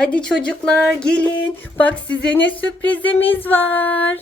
Hadi çocuklar gelin. Bak size ne sürprizimiz var.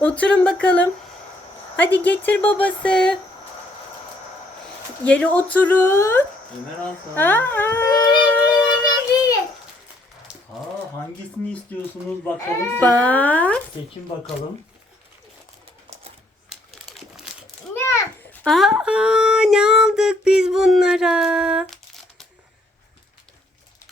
Oturun bakalım. Hadi getir babası. Yere oturun. Ömer Hasan. Aa. Aa, hangisini istiyorsunuz bakalım. Seç- Bak. Seçin bakalım. Aa, ne aldık biz bunlara?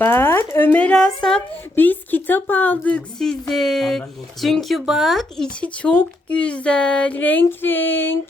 Bak Ömer Asaf biz kitap aldık size. Çünkü bak içi çok güzel renk renk.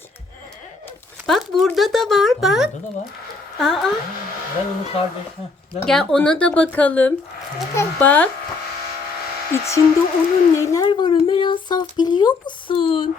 Bak burada da var bak. Burada da var. Aa, Ben onu kardeş. Heh, ben gel ona da bakalım. Bak. İçinde onun neler var Ömer Asaf biliyor musun?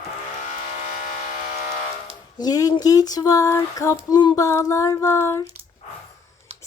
Yengeç var, kaplumbağalar var.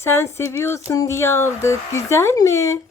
Sen seviyorsun diye aldık. Güzel mi?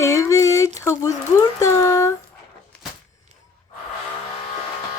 Evet, havuz burada.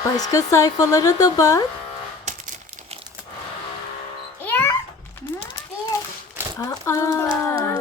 Başka sayfalara da bak. Aa,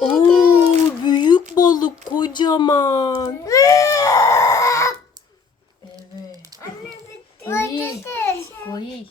oo, büyük balık kocaman. Koy.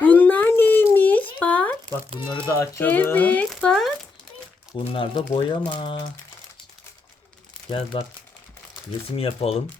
Bunlar neymiş bak. Bak bunları da açalım. Evet bak. Bunlar da boyama. Gel bak. Resim yapalım.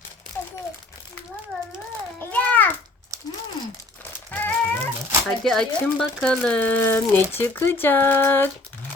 Hadi açın bakalım ne çıkacak.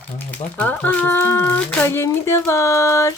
Aa, bak Aa, taşısın kalemi de var.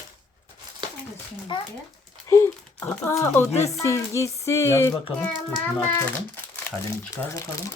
O da Aa, o da silgi. silgisi. Yaz bakalım. Dur şunu açalım. Kalemi çıkar bakalım.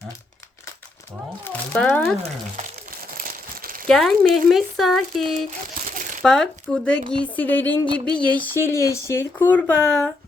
Heh. Bak. Gel Mehmet Sahil. Bak bu da giysilerin gibi yeşil yeşil kurbağa.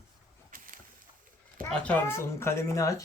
Aç abisi onun kalemini aç.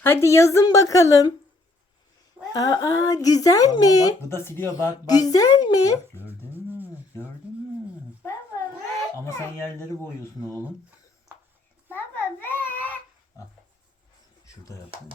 Hadi yazın bakalım. Aa güzel Tamam, mi? Bak bu da siliyor bak bak. Güzel mi? Bak, gördün mü? Gördün mü? Ama sen yerleri boyuyorsun oğlum. Şurada yapsana.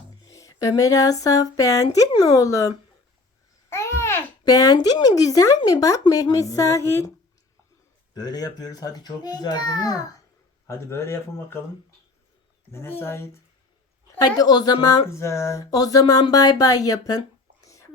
Ömer Asaf beğendin mi oğlum? Beğendin mi? Güzel mi? Bak Mehmet Anne Sahil. Böyle yapıyoruz. Hadi çok güzel değil mi? Hadi böyle yapın bakalım. Mehmet Sait. Hadi o Çok zaman güzel. o zaman bay bay yapın.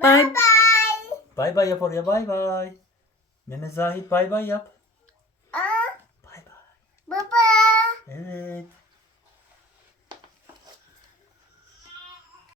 Bay Bay bay yap oraya bay bay. Mehmet Zahit bay bay yap.